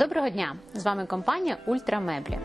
Доброго дня! З вами компанія Ультрамеблі.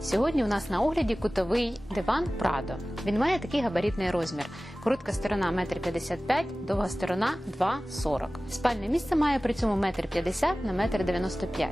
Сьогодні у нас на огляді кутовий диван Прадо. Він має такий габаритний розмір. Коротка сторона 1,55 м, довга сторона 2,40 м. Спальне місце має при цьому 1,50 м на 1,95 м.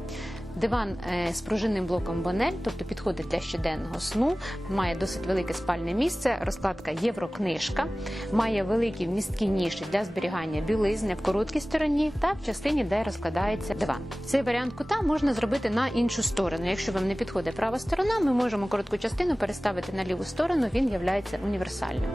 Диван е, з пружинним блоком Бонель, тобто підходить для щоденного сну, має досить велике спальне місце, розкладка Єврокнижка, має великі вмісткі ніші для зберігання білизни в короткій стороні та в частині, де розкладається диван. Цей варіант кута можна зробити на іншу сторону. Якщо вам не підходить права сторона, ми можемо коротку частину переставити на ліву сторону. Він є універсальним.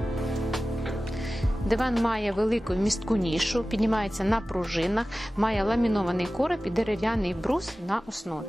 Диван має велику вмістку нішу, піднімається на пружинах, має ламінований короб і дерев'яний брус на основі.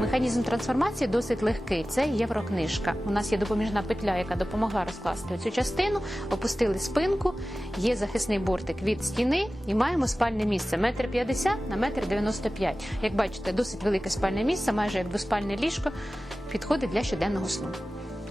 Механізм трансформації досить легкий. Це єврокнижка. У нас є допоміжна петля, яка допомогла розкласти цю частину. Опустили спинку, є захисний бортик від стіни і маємо спальне місце 1,50 на 1,95 м. Як бачите, досить велике спальне місце, майже як двоспальне ліжко, підходить для щоденного сну.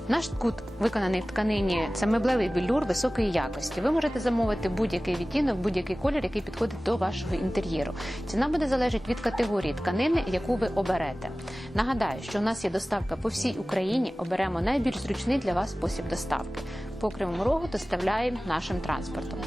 Наш кут виконаний в тканині це меблевий білюр високої якості. Ви можете замовити будь-який відтінок, будь-який колір, який підходить до вашого інтер'єру. Ціна буде залежати від категорії тканини, яку ви оберете. Нагадаю, що у нас є доставка по всій Україні. Оберемо найбільш зручний для вас спосіб доставки. По Рогу доставляємо нашим транспортом.